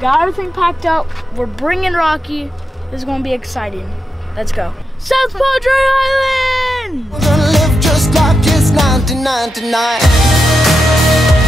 Got everything packed up. We're bringing Rocky. This is going to be exciting. Let's go. South Padre Island! We're gonna live just like it's 1999.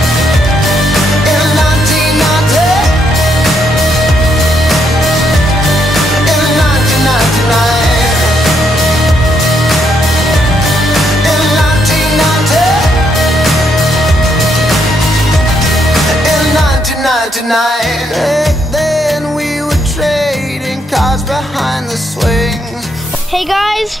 1990. In 1999. Back then we were trading cars behind the swings. Hey guys,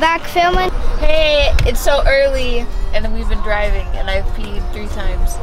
back filming. Hey, it's so early and we've been driving and I've peed three times.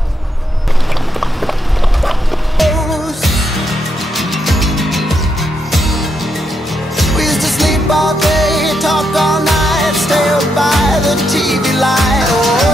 We used to sleep all day, talk all night, stay up by the TV light. Oh.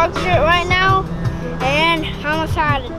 South Padre right now, and I'm excited.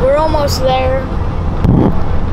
We're almost there.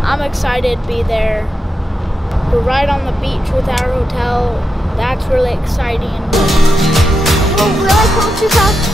I'm excited to be there. We're right on the beach with our hotel. That's really exciting. We're really close to South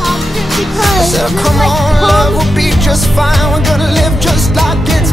because So come like on, love, we'll be just fine. We're gonna live just like it's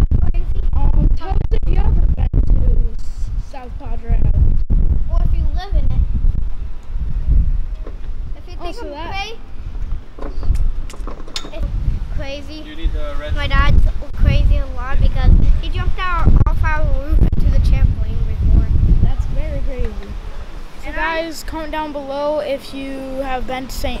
guys, comment down below if you have been to South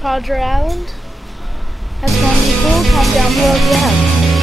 Padre Island. That's to cool. Comment down below if you have.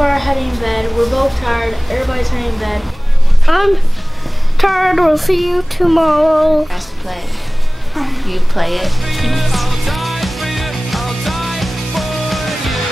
Me and my little brother are heading to bed. We're both tired. Everybody's heading to bed. I'm tired. We'll see you tomorrow. Press play. You play it. I'll die for you. I'll die for you.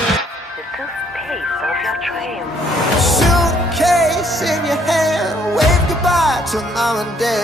Suitcase in your hand, wave goodbye to mom and dad.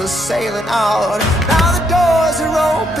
Are sailing out. Now the doors are opening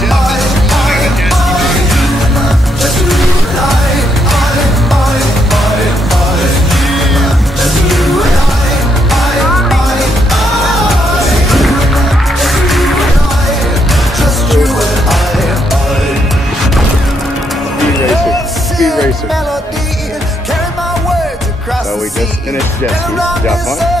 sea. finished jet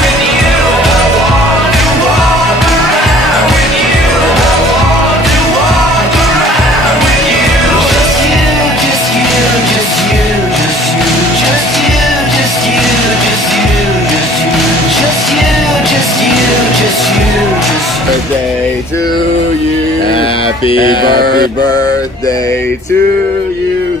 to you. Happy Happy birthday to you.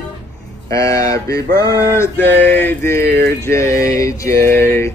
Happy birthday, dear JJ.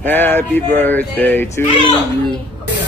Happy birthday to you. Happy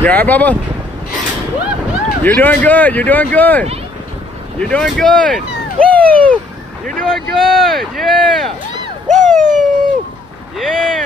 You all right, Bubba? You're doing good. You're doing good. You're doing good. Woo! You're doing good. Yeah. Woo! Yeah.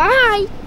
Bye.